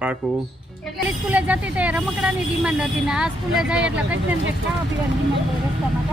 પાકું. એટલે સ્કૂલે જતી તે રમકડાની ડિમાન્ડ હતી ને આ સ્કૂલે જાય એટલે કંઈક ને કંઈક ખાવા પીવાની ડિમાન્ડ રસ્તામાં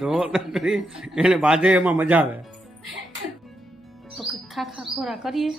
તો. એને બાજે એમાં મજા આવે. તો કંઈક ખા ખા ખોરા કરીએ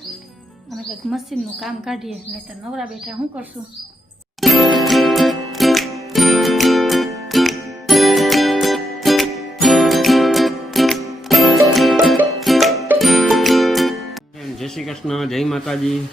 અને કંઈક મશીનનું કામ કાઢીએ નહીં તો નવરા બેઠા શું કરશું? શ્રી કૃષ્ણ, જય માતાજી.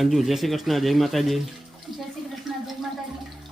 અંજુ, જય શ્રી કૃષ્ણ, જય માતાજી.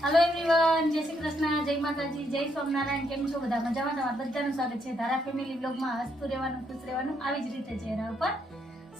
હાલો એવરીવન જય શ્રી કૃષ્ણ, જય માતાજી. જય સ્વામિનારાયણ. કેમ છો બધા? મજામાં? તમારા બધાનું સ્વાગત છે. ધારા ફેમિલી બ્લોગમાં હસતું રહેવાનું, ખુશ રહેવાનું, આવી જ રીતે ચહેરા ઉપર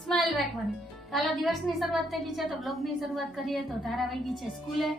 સ્માઇલ રાખવાની. કાલો દિવસની શરૂઆત થઈ ગઈ છે, તો બ્લોગની શરૂઆત કરીએ તો ધારા વહી છે સ્કૂલે.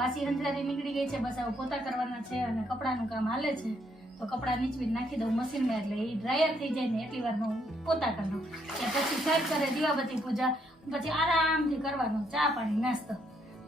વાસી હંથરાથી નીકળી ગઈ છે, બસ હવે પોતા કરવાના છે અને કપડાનું કામ હાલે છે. તો કપડાં નીચવી નાખી દઉં મશીનમાં એટલે એ ડ્રાયર થઈ જાય ને એટલી વારમાં હું પોતા કરી દઉં એટલે પછી સાહેબ કરે દીવાબત્તી પૂજા પછી આરામથી કરવાનું ચા પાણી નાસ્તો.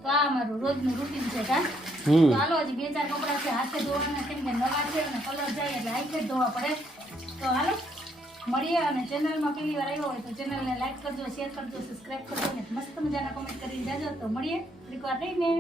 તો આ અમારું રોજનું રૂટીન છે કા? ચાલો હજી બે ચાર કપડાં છે હાથે ધોવાના કેમ કે નવા છે અને કલર જાય એટલે હાથે ધોવા પડે. તો હાલો મળીએ અને ચેનલમાં પહેલી વાર આવ્યો હોય તો ચેનલને લાઈક કરજો શેર કરજો સબસ્ક્રાઈબ કરજો અને મસ્ત મજાના કમેન્ટ કરીને જાજો. તો મળીએ એક વાર રહીને.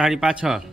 તારી પાછળ.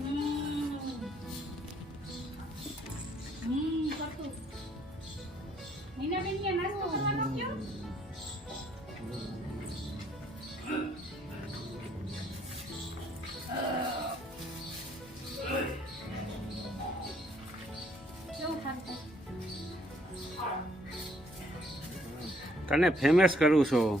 તને ફેમસ કરું છું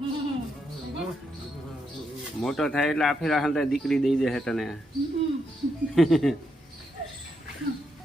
મોટો થાય એટલે આફેરા હાલતા દીકરી દઈ દે તને.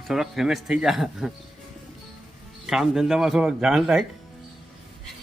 થોડોક ફેમસ થઈ જા કામ ધંધામાં થોડોક ધ્યાન રાખ.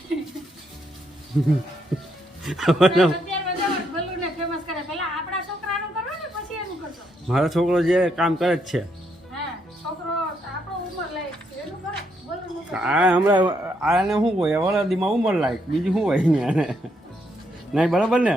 મારો છોકરો જે કામ કરે જ છે હા, છોકરો આપણો ઉંમર લાયક છે. એનું કરો. ગલુનું કરો. આ હમણાં આને શું હોય વરદીમાં ઉંમર લાયક બીજું શું હોય અહીંયા નહીં બરાબર ને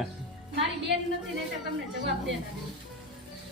મારી બેન નથી ને તમને જવાબ દે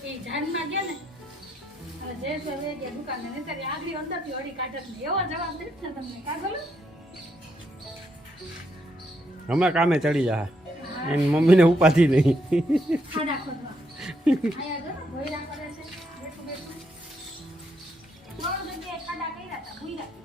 એ જાનમાં ગયા ને અને જે છે ગયા દુકાને નહીંતર એ આગળ અંદરથી હળી કાઢત ને એવો જવાબ દે ને તમને કા ગલું? હમણાં કામે ચડી જા એની મમ્મીને ઉપાધિ નહીં ખાડા ખોદવા. અહીંયા જો ને ભોંયરા કરે છે. બેઠું બેઠું. ત્રણ જગ્યાએ ખાડા કર્યા હતા, ભૂંયરા.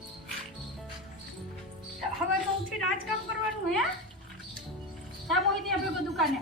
હવે તો ઉઠીને આ કામ કરવાનું હે? શા મોહિતી આપણે કોઈ દુકાને.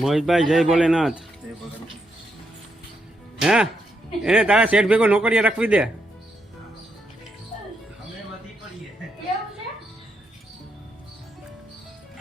મોહિતભાઈ જય ભોલેનાથ. હે? એને તારા શેઠ ભેગો નોકરીએ રાખવી દે.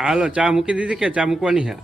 હાલો ચા મૂકી દીધી કે ચા મૂકવાની કામ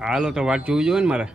હાલે તો વાત જોવી જોઈએ ને મારે.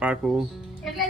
પાકું. એટલે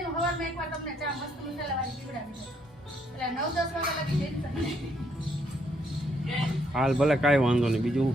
હાલ ભલે કાંઈ વાંધો નહીં બીજું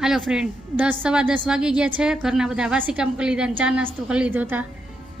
હાલો ફ્રેન્ડ દસ સવા દસ વાગી ગયા છે. ઘરના બધા વાસી કામ કરી લીધા ચા નાસ્તો કરી લીધો હતા.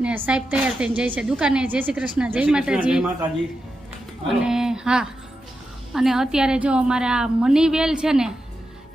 ને સાહેબ તૈયાર થઈને જાય છે દુકાને. જય શ્રી કૃષ્ણ જય માતાજી. અને હા અને અત્યારે જો અમારા આ મની વેલ છે ને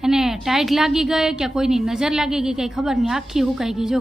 એને ટાઈટ લાગી ગઈ કે કોઈની નજર લાગી ગઈ કંઈ ખબર નહીં. આખી હુકાઈ ગઈ જો.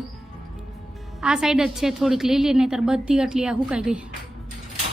આ સાઈડ જ છે, થોડીક લીલી, નહીંતર બધી આટલી આ હુકાઈ ગઈ.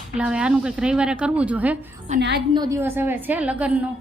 એટલે હવે આનું કંઈક રવિવારે કરવું જોઈએ અને આજનો દિવસ હવે છે લગ્નનો.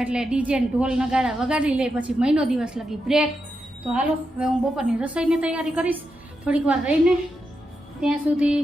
એટલે ડીજે ઢોલ નગાડા વગાડી લે પછી મહિનો દિવસ લગી બ્રેક તો હાલો, હવે હું બપોરની રસોઈની તૈયારી કરીશ. થોડીક વાર રહીને ત્યાં સુધી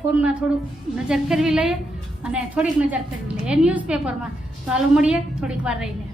ફોનમાં થોડુંક નજર ફેરવી લઈએ અને થોડીક નજર ફેરવી લઈએ. ન્યૂઝપેપરમાં તો હાલો મળીએ થોડીક વાર રહીને.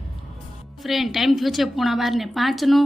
ફ્રેન્ડ ટાઈમ થયો છે પોણા બારને પાંચનો.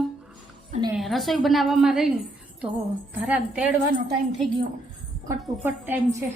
અને રસોઈ બનાવવામાં રહીને તો ધરાને તેડવાનો ટાઈમ થઈ ગયો. કટ કટ ટાઈમ છે.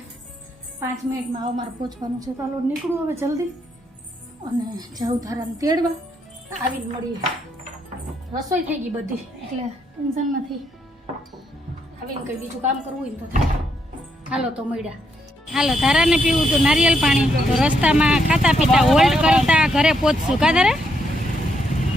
પાંચ મિનિટમાં અમારે પહોંચવાનું છે. હાલો નીકળું હવે જલ્દી. અને જાઉં ધારાને તેડવા. આવીને મળીએ રસોઈ થઈ ગઈ બધી. એટલે ટેન્શન નથી. આવીને કંઈ બીજું કામ કરવું હોય તો થાય. હાલો તો મળ્યા. હાલો, ધારાને પીવું તો નારિયેલ પાણી. તો રસ્તામાં ખાતા પીતા હોલ્ડ કરતા ઘરે પહોંચશું. કા ધારે?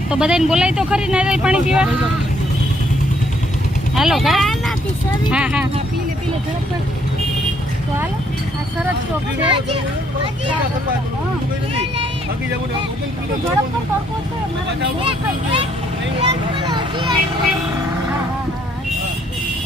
તો બધાને બોલાય તો ખરી નારિયેલ પાણી પીવા? હાલો હા હા હા. પી લે પી લે ઝડપ તો હાલો આ સરસ ચોક છે.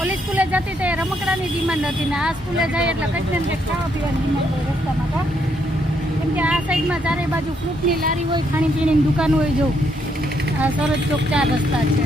ઓલી સ્કૂલે જતી તે રમકડાની ડિમાન્ડ હતી ને આ સ્કૂલે જાય એટલે કંઈક ને કંઈક ખાવા પીવાની ડિમાન્ડ હોય રસ્તામાં તો કેમ કે આ સાઈડમાં ચારે બાજુ ફ્રૂટની લારી હોય ખાણીપીણીની દુકાન હોય જો. આ સરસ ચોક ચાર રસ્તા છે.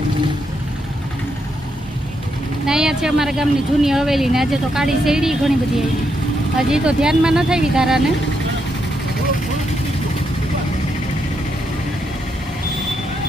ને અહીંયા છે અમારા ગામની જૂની હવેલી ને આજે તો કાળી શેરડી ઘણી બધી આવી. હજી તો ધ્યાનમાં ન થઈ ધારાને.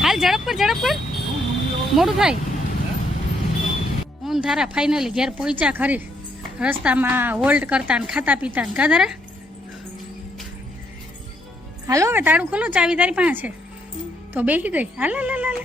હાલ ઝડપ પર ઝડપ પર મોડું થાય. હું ધારા ફાઇનલી ઘેર પહોંચ્યા ખરી. રસ્તામાં હોલ્ડ કરતા ને ખાતા પીતા ને. કાધારા હાલો હવે તાળું ખોલો ચાવી તારી પાસે તો બેસી ગઈ. હાલ હાલ હાલ હાલ.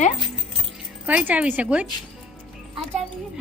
હે? કઈ ચાવી છે ગોઈ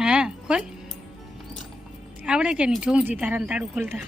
હા ખોલ. આવડે કે નહીં? જોઉં જી તારા તાળું ખોલતા.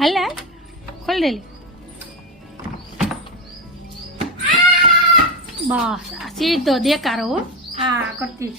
હાલ ખોલ દેલી બસ આ સીધો દેકારો હો. હા કરતી.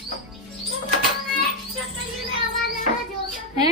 હે?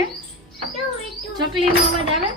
ચકલીનો અવાજ આવે?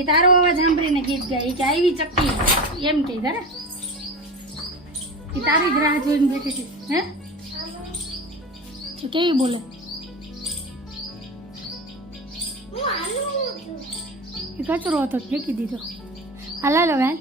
એ તારો અવાજ સાંભળીને ગીત ગાય. કે આવી ચકલી. એમ કે તારે એ તારી જ રાહ જોઈને બેઠી હતી હે? તો કેવી બોલે? એ કચરો હતો ફેંકી દીધો. હાલ હાલો બેન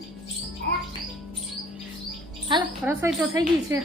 હાલો રસોઈ તો થઈ ગઈ છે.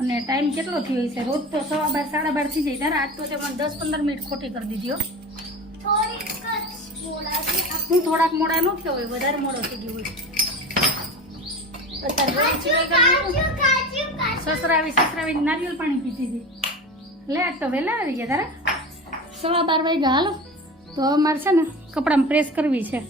અને ટાઈમ કેટલો થયો છે રોજ તો સવા બાર સાડા બાર થઈ જાય. તારે આજ તો તે મને દસ પંદર મિનિટ ખોટી કરી દીધી હું થોડાક મોડા ન થયો હોય વધારે મોડો થઈ ગયો હોય. સસરાવી સસરાવી નારિયેલ પાણી પીતી હતી. લે તો વહેલા આવી ગયા તારા. સવા બાર વાગ્યા, હાલો. તો હવે છે ને કપડામાં પ્રેસ કરવી છે.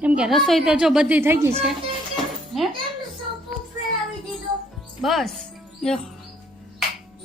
કેમ કે રસોઈ તો જો બધી થઈ ગઈ છે. હે? બસ, જો.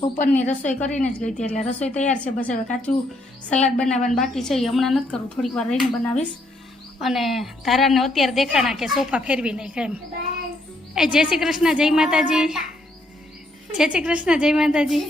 ઉપરની રસોઈ કરીને જ ગઈ હતી, એટલે રસોઈ તૈયાર છે બસ. હવે કાચું સલાડ બનાવવાનું બાકી છે. એ હમણાં નથી કરવું થોડીક વાર રહીને બનાવીશ. અને તારાને અત્યારે દેખાણા કે સોફા ફેરવી નહીં એમ. એ જય શ્રી કૃષ્ણ જય માતાજી. જય શ્રી કૃષ્ણ જય માતાજી.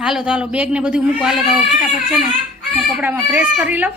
હાલો તો હાલો બેગ ને બધું મૂકો. હાલો તો ફટાફટ છે ને હું કપડામાં પ્રેસ કરી લઉં.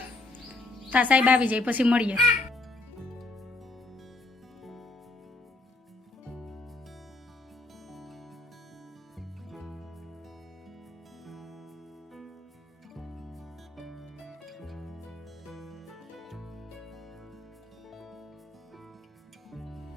તા સાહેબ આવી જાય પછી મળીએ.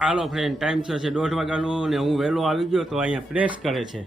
હાલો ફ્રેન્ડ ટાઈમ થયો છે દોઢ વાગ્યાનો ને હું વહેલો આવી ગયો તો અહીંયા પ્રેસ કરે છે.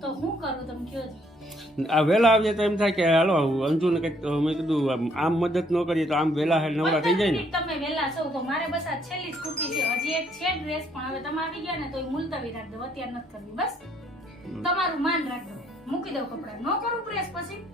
તો હું કરું તમે કયો આ વહેલા આવીએ તો એમ થાય કે હાલો અંજુને કંઈક મેં કીધું આમ- મદદ ન કરીએ તો આમ વહેલા નવરા થઈ જાય ને. તમે વહેલા છો તો મારે બસ આ છેલ્લી સ્કૂટી છે. હજી એક છે ડ્રેસ પણ હવે તમે આવી ગયા ને તો મુલતવી રાખ દો અત્યારે નથી કરવી બસ. તમારું માન રાખ દો. મૂકી દઉં કપડા. ન કરું પ્રેસ પછી?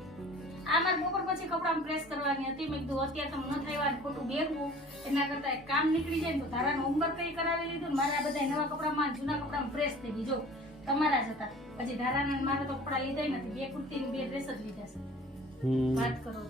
આ મારે બપોર પછી કપડાં પ્રેસ કરવાની હતી મેં કીધું અત્યારે તમે ન થાય ખોટું બેગવું એના કરતા એક કામ નીકળી જાય તો ધારાનું હોમવર્ક કઈ કરાવી લીધું મારે આ બધા નવા કપડામાં જૂના કપડામાં પ્રેસ થઈ ગઈ. જો તમારા જ હતા. પછી ધારાના મારે તો કપડા લીધા નથી. બે કુર્તી ને બે ડ્રેસ જ લીધા છે. વાત કરો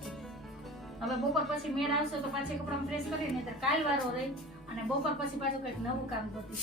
હવે બપોર પછી મેળ આવશે તો પાછી કપડાં પ્રેસ કરી નહીં કાલ વારો રહી અને બપોર પછી પાછું કંઈક નવું કામ કરતી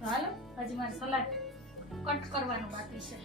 તો હાલો હજી મારે સલાડ કટ કરવાનું બાકી છે.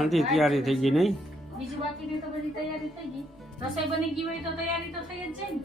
હંધી તૈયારી થઈ ગઈ નહીં? બીજું બાકીની તો બધી તૈયારી થઈ ગઈ. રસોઈ બની ગઈ હોય તો તૈયારી તો થઈ જ જાય ને.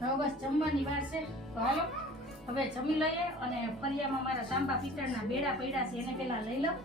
હવે બસ જમવાની વાર છે. તો હાલો હવે જમી લઈએ અને ફરિયામાં મારા તાંબા પિત્તળના બેડા પડ્યા છે એને પેલા લઈ લઉં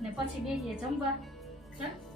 ને પછી બેસીએ જમવા.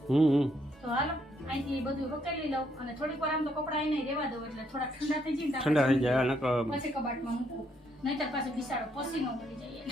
હમ તો હાલો અહીંથી બધું રોકેલી લઉં અને થોડીક વાર આમ તો કપડા અહીં રહેવા દઉં એટલે થોડા ઠંડા થઈ જાય ઠંડા થઈ જાય પછી કબાટમાં મૂકું. નહીંતર પાછું બિસાડો પસીનો પડી જાય.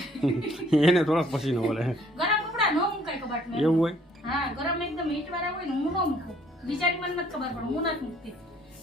એને થોડોક પસીનો વળે. ગરમ કપડા ન મૂકાય કબાટમાં. એવું હોય? હા ગરમ એકદમ હીટ વાળા હોય ને હું ન મૂકું. બિચારી મને નથી ખબર પણ હું નથી મૂકતી.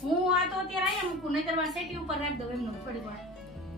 હું આ તો અત્યારે અહીંયા મૂકું નહીતર મારે સેટી ઉપર રાખી દઉં એમનું થોડી વાર.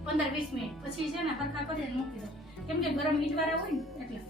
પંદર વીસ મિનિટ. પછી છે ને હરખા કરીને મૂકી દઉં. કેમ કે ગરમ હીટ વાળા હોય ને એટલે.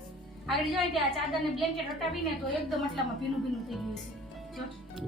આગળ જોઈએ કે આ ચાદર ને બ્લેન્કેટ હટાવીને તો એકદમ એટલામાં ભીનું ભીનું થઈ ગયું છે. જો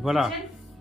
ભલા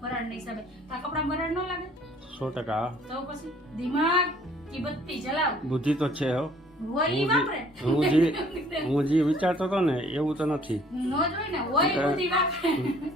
વરાળ નહીં સાબે આ કપડા વરાળ ન લાગે? સો ટકા. તો પછી દિમાગ કી બત્તી જલાવ. બુદ્ધિ તો છે હો. હું જે- હું જે હું જે વિચારતો હતો ને એવું તો નથી.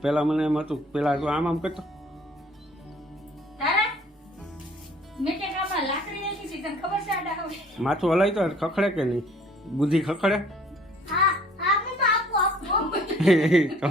પેલા મને એમ હતું પેલા તો આમ આમ કરતો. માથું હલાય તો ખખડે કે નહીં? બુદ્ધિ ખખડે?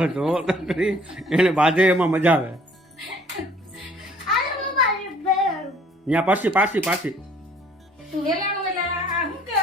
તો એને બાજે એમાં મજા આવે. ત્યાં પાછી પાછી પાછી.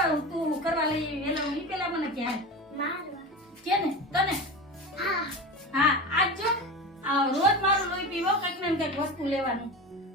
તું હું કરવા લઈ વેલો ઈ પેલા મને કે મારવા. કે ને? તને? હા. આજ જો રોજ મારું લોહી પીવો કંઈક ને કંઈક વસ્તુ લેવાનું.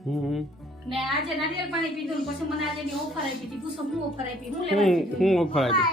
હમ ને આજે નારિયેળ પાણી પીધું ને પછી મને આજે ની ઓફર આપી હતી. પૂછો હું ઓફર આપી? હું હું લેવાની હું ઓફર આપી?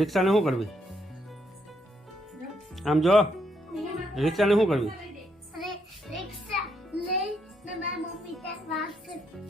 રિક્ષાને શું કરવી? આમ જો રિક્ષાને શું કરવી?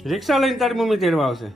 રિક્ષા લઈને તારી મમ્મી તેડવા આવશે?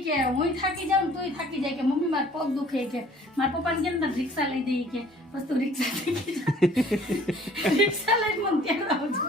ઈ કે હું થાકી જાઉં ને તોય થાકી જાય કે મમ્મી મારા પગ દુખે કે મારા પપ્પાને કેમ તને રિક્ષા લઈ દઈ કે બસ તું રિક્ષા શીખી જા. રિક્ષા લઈ મને ત્યાં આવજો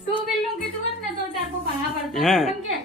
ટુ વ્હીલનું કીધું હોત ને તો તાર પપ્પા હા પડતા. એમ કે?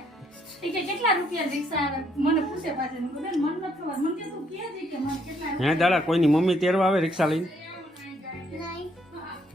ઈ કે કેટલા રૂપિયા રિક્ષા આવે? મને પૂછે પાછળ મેં મને નથી ખબર. મને કે તું કે છે કે મને કેટલા હે દાડા કોઈની મમ્મી તેરવા આવે રિક્ષા લઈને?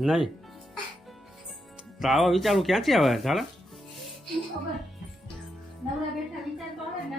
નહીં? તો આવા વિચારું ક્યાંથી આવે દાડા? ખબર? નવરા બેઠા વિચાર તો આવે ને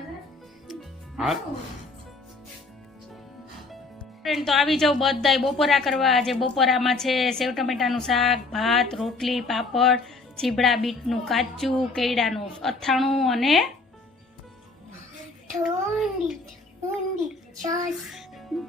ફ્રેન્ડ તો આવી જાવ બધાય બપોરા કરવા. આજે બપોરામાં છે સેવ ટમેટાનું શાક ભાત રોટલી પાપડ ચીબડા બીટનું કાચું કેળાનું અથાણું અને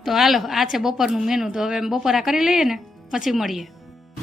તો હાલો આ છે બપોરનું મેનુ તો હવે બપોરા કરી લઈએ ને પછી મળીએ.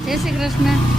જય શ્રી કૃષ્ણ.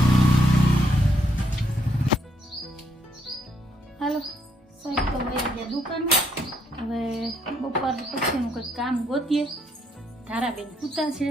ધારાબેન પૂતા છે.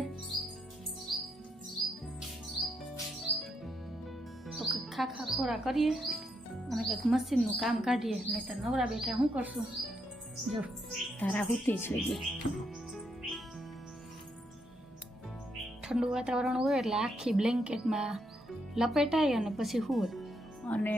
તો કંઈક ખાખા ખોરા કરીએ અને કંઈક મશીનનું કામ કાઢીએ નહીં તો નવરા બેઠા શું કરશું? જો, તારા હુતી છે જે ઠંડુ વાતાવરણ હોય એટલે આખી બ્લેન્કેટમાં લપેટાય અને પછી હોય અને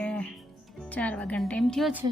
ચાર વાગ્યાનો ટાઈમ થયો છે.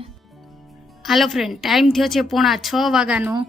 હાલો ફ્રેન્ડ ટાઈમ થયો છે પોણા છ વાગ્યાનો.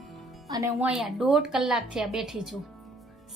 અને હું અહીંયા દોઢ કલાકથી આ બેઠી છું.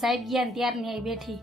સાહેબ ગયા ને ત્યારની અહીં બેઠી.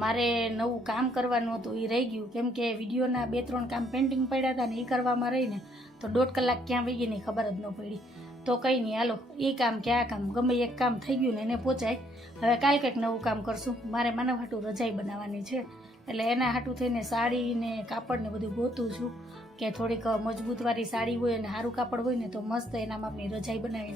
મારે નવું કામ કરવાનું હતું એ રહી ગયું. કેમ કે વિડીયોના બે ત્રણ કામ પેન્ટિંગ પડ્યા હતા ને એ કરવામાં રહીને, તો દોઢ કલાક ક્યાં વહી ગઈ નહીં ખબર જ ન પડી. તો કંઈ નહીં હાલો એ કામ કે આ કામ, ગમે એક કામ થઈ ગયું ને એને પહોંચાય હવે કાલ કંઈક નવું કામ કરશું. મારે માનવ હાટું રજાઈ બનાવવાની છે. એટલે એના હાટું થઈને સાડી ને કાપડ ને બધું ગોતું છું. કે થોડીક મજબૂતવાળી સાડી હોય અને સારું કાપડ હોય ને તો મસ્ત એના માપની રજાઈ બનાવી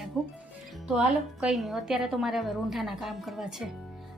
નાખું. તો હાલો, કંઈ નહીં. અત્યારે તો મારે હવે રોંઢાના કામ કરવા છે.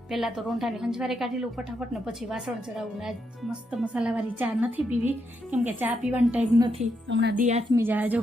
પહેલાં તો રોંઢાની હંજવારે કાઢી લઉં ફટાફટ, ને પછી વાસણ ચડાવવું ને આજ મસ્ત મસાલાવાળી ચા નથી પીવી, કેમ કે ચા પીવાનો ટાઈમ નથી. હમણાં દી હાથમી જાય જો.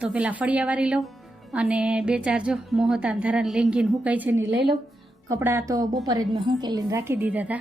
તો પેલા ફળિયા વાળી લઉં અને બે ચાર જો મોહતા ધારાને લેંગીને હુકાય છે ને લઈ લઉં. કપડાં તો બપોરે જ મેં હુંકેલીને રાખી દીધા હતા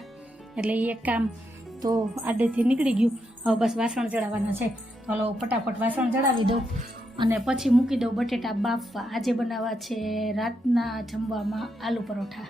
એટલે એ કામ તો આડેથી નીકળી ગયું. હવે બસ વાસણ ચડાવવાના છે. તો હાલો, ફટાફટ વાસણ ચડાવી દઉં. અને પછી મૂકી દઉં બટેટા બાફવા. આજે બનાવવા છે રાતના જમવામાં આલુ પરોઠા.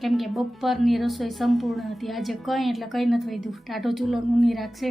કેમ કે બપોરની રસોઈ સંપૂર્ણ હતી. આજે કંઈ એટલે કંઈ નથી વધ્યું ટાઢો ચૂલો નૂની રાખશે.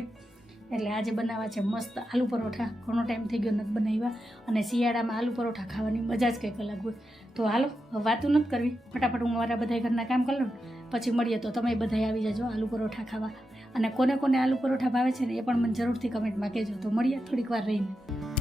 એટલે આજે બનાવવા છે મસ્ત આલુ પરોઠા. ઘણો ટાઈમ થઈ ગયો નથી બનાવ્યા. અને શિયાળામાં આલુ પરોઠા ખાવાની મજા જ કંઈક અલગ હોય. તો હાલો વાતું નથી કરવી. ફટાફટ હું મારા બધા ઘરના કામ કરી લઉં પછી મળીએ. તો તમે બધા આવી જજો આલુ પરોઠા ખાવા. અને કોને કોને આલુ પરોઠા ભાવે છે ને એ પણ મને જરૂરથી કમેન્ટમાં કહેજો. તો મળીએ થોડીક વાર રહીને.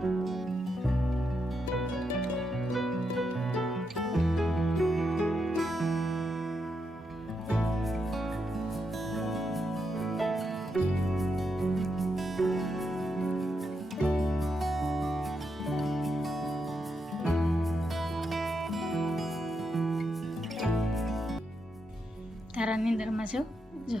તારા નીંદરમાં છો જો.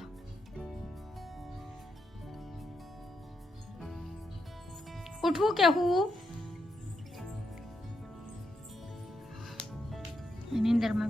ઉઠવું કે હું?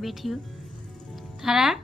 બેઠી. તારા?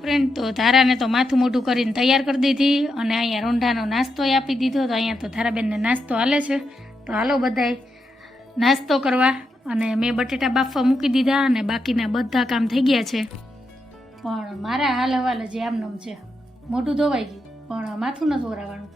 ફ્રેન્ડ તો ધારાને તો માથું મોઢું કરીને તૈયાર કરી દીધી અને અહીંયા રોંઢાનો નાસ્તો આપી દીધો તો અહીંયા તો ધારાબેનને નાસ્તો હાલે છે. તો હાલો બધાય, નાસ્તો કરવા અને મેં બટેટા બાફવા મૂકી દીધા અને બાકીના બધા કામ થઈ ગયા છે. પણ મારા હાલ હવાલ જે આમનામ છે મોઢું ધોવાઈ ગયું પણ માથું નથી ઓરાવાનું.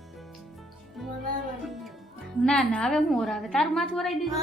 ના ના હવે હું ઓરાવે. તારું માથું ઓરાઈ દીધું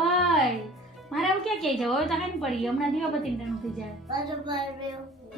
ઓય મારે હવે ક્યાં ક્યાંય જવું? હવે તો હાની પડી હમણાં દીવાબત્તી ટાણું થઈ જાય.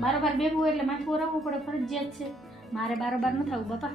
બારોબાર હોય એટલે માથું ઓરાવવું પડે ફરજિયાત છે. મારે બારોબાર ન થવું બાપા.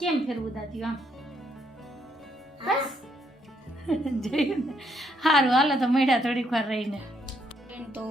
કેમ ફેરવું દાત્યું આમ? બસ. જોયું ને સારું હાલો તો મળ્યા થોડીક વાર રહીને. એમ તો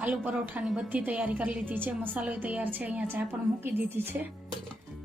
આલુ પરોઠાની બધી તૈયારી કરી લીધી છે મસાલો તૈયાર છે અહીંયા ચા પણ મૂકી દીધી છે.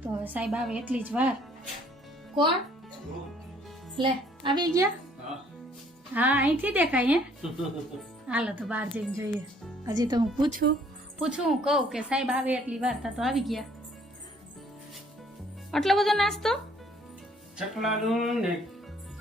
તો સાહેબ આવે એટલી જ વાર. કોણ? લે આવી ગયા? હા અહીંથી દેખાય હે? હાલો તો બહાર જઈને જોઈએ. હજી તો હું પૂછું પૂછું હું કહું કે સાહેબ આવે એટલી વાર તા તો આવી ગયા. આટલો બધો નાસ્તો? ચકલાનું ને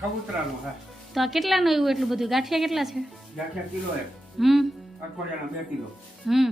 કબૂતરાનું હા. તો આ કેટલાનું એવું એટલું બધું? ગાંઠિયા કેટલા છે? ગાંઠિયા કિલો એક. હમ. અઠવાડિયાના બે કિલો. હમ.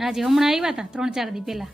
આજે હમણાં આવ્યા હતા ત્રણ ચાર દી પહેલા.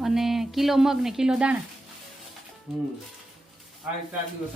અને કિલો મગ ને કિલો દાણા. હમ. આ ચાર દિવસ.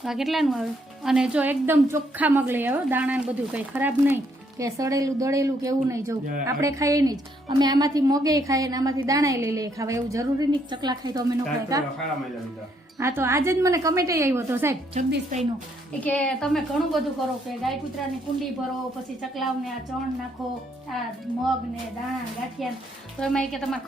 તો આ કેટલાનું આવે? અને જો એકદમ ચોખ્ખા મગ લઈ આવ્યો દાણા ને બધું કંઈ ખરાબ નહીં કે સડેલું દળેલું કે એવું નહીં જવું આપણે ખાઈએ નહીં જ. અમે આમાંથી મગે ખાઈએ ને આમાંથી દાણા લઈ લઈએ ખાવા. એવું જરૂરી નહીં ચકલા ખાઈ તો અમે ન ખાય. હા, તો આજે જ મને કમેન્ટ આવ્યો હતો, સાહેબ, જગદીશભાઈનો, એ કે તમે ઘણું બધું કરો, કે ગાય કૂતરાની કુંડી ભરો, પછી ચકલાવને આ ચણ નાખો, આ મગ ને દાણા ગાંઠિયા તો એમાં એ કે તમારો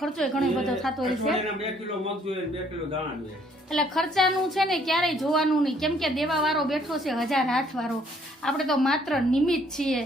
ખર્ચો ઘણો બધો થતો હોય છે. બે કિલો મગ જોઈએ બે કિલો દાણા જોઈએ. એટલે ખર્ચાનું છે ને ક્યારેય જોવાનું નહીં. કેમ કે દેવાવાળો બેઠો છે હજાર હાથ વાળો આપણે તો માત્ર નિમિત્ત છીએ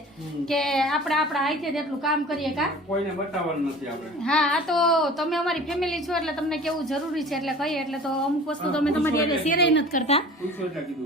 કે આપણે આપણા હાથે એટલું કામ કરીએ કા? કોઈને બતાવવાનું નથી આપણે. હા આ તો તમે અમારી ફેમિલી છો એટલે તમને કેવું જરૂરી છે એટલે કહીએ. એટલે તો અમુક વસ્તુ તમે તમારી હારે શેરેય નથી કરતા.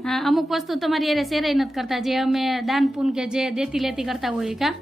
હા અમુક વસ્તુ તમારી હારે શેરેય નથી કરતા જે અમે દાન પૂન કે જે દેતી લેતી કરતા હોઈએ કા.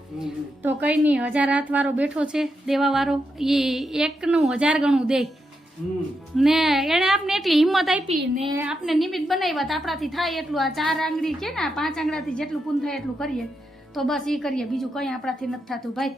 તો કઈ નહીં હજાર હાથ વાળો બેઠો છે દેવાવાળો. એ એકનું હજાર ગણું દે. હમ ને એણે આપને એટલી હિંમત આપી ને આપને નિમિત્ત બનાવ્યા તો આપણાથી થાય એટલું આ ચાર આંગળી છે ને આ પાંચ આંગળાથી જેટલું પૂન થાય એટલું કરીએ. તો બસ એ કરીએ. બીજું કંઈ આપણાથી નથી થતું ભાઈ.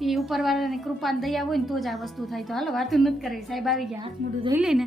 એ ઉપરવાળાની કૃપાને દયા હોય ને તો જ આ વસ્તુ થાય. તો હાલો વાતું નથી કરી સાહેબ આવી ગયા હાથ મોઢું ધોઈ લઈને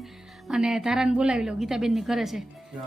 અને ધારાને બોલાવી લો. ગીતાબેનની ઘરે છે.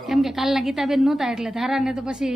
કેમ કે કાલના ગીતાબેન નહોતા એટલે ધારાને તો પછી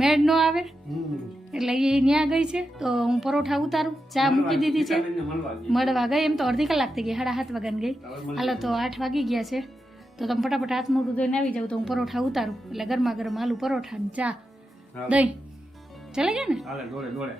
મેળ ન આવે. એટલે એ ન્યા ગઈ છે તો હું પરોઠા ઉતારું ચા મૂકી દીધી છે. મળવા ગઈ. એમ તો અડધી કલાક થઈ ગઈ સાડા સાત વાગ્યાની ગઈ. હાલો તો આઠ વાગી ગયા છે. તો તમે ફટાફટ હાથ મોઢું ધોઈને આવી જાવ તો હું પરોઠા ઉતારું. એટલે ગરમા ગરમ આલુ પરોઠા ને ચા. દહીં. ચાલે ગયા ને?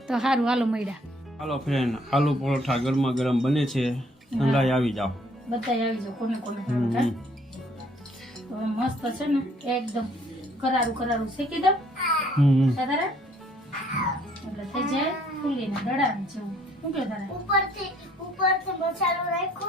તો સારું હાલો મળ્યા. હાલો ફ્રેન્ડ આલુ પરોઠા ગરમા ગરમ બને છે. ઠંડાઈ આવી જાઓ. બધા આવી જાવ કોને કોને મસ્ત છે ને એકદમ કરારું કરારું શેકી દઉં. તારે. એટલે થઈ જાય. ફૂલીને દડાને જેવું. શું કે તારે? ઉપરથી ઉપરથી મસાલો રાખો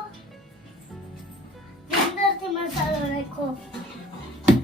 અંદરથી મસાલો નાખો.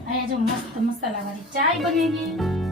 અહીંયા જો મસ્ત મસાલા વાળી ચાય બની ગઈ.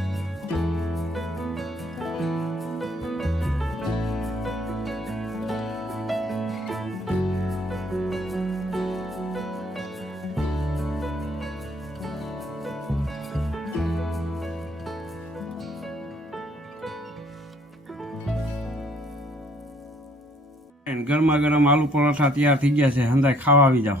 ફ્રેન્ડ, ગરમા ગરમ આલુ પરોઠા તૈયાર થઈ ગયા છે. હંધાઈ ખાવા આવી જાઓ.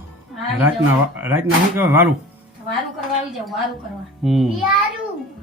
રાતના રાતના શું કહેવાય? વારું. વારું કરવા આવી જાવ વારું કરવા. હમ.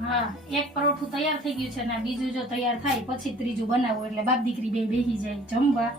હા એક પરોઠું તૈયાર થઈ ગયું છે ને બીજું જો તૈયાર થાય પછી ત્રીજું બનાવો. એટલે બાપ દીકરી બે બેસી જાય જમવા.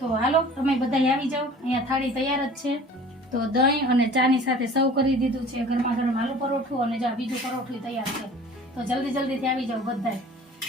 તો હાલો તમે બધા આવી જાઓ. અહીંયા થાળી તૈયાર જ છે. તો દહીં અને ચાની સાથે સર્વ કરી દીધું છે. ગરમા ગરમ આલુ પરોઠું અને જો બીજું પરોઠું તૈયાર છે. તો જલ્દી જલ્દીથી આવી જાવ બધા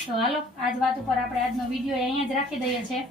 તો હાલો આજ વાત ઉપર આપણે આજનો વીડિયો અહીંયા જ રાખી દઈએ છીએ.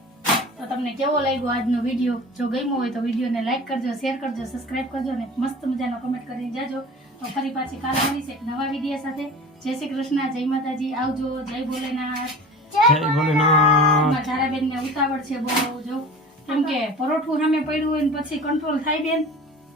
તો તમને કેવો લાગ્યો આજનો વીડિયો જો ગમ્યો હોય તો વિડીયોને લાઈક કરજો શેર કરજો સબસ્ક્રાઇબ કરજો અને મસ્ત મજાનો કમેન્ટ કરીને જાજો. તો ફરી પાછી કાલ મળીશ એક નવા વીડિયો સાથે. જય શ્રી કૃષ્ણ જય માતાજી. આવજો જય ભોલેનાથ. જય ભોલેનાથ. ધારાબેન ને ઉતાવળ છે બહુ જો. કેમ કે પરોઠું સામે પડ્યું હોય ને પછી કંટ્રોલ થાય બેન.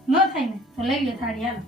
ન થાય ને? તો લઈ લે થાળી હાલો.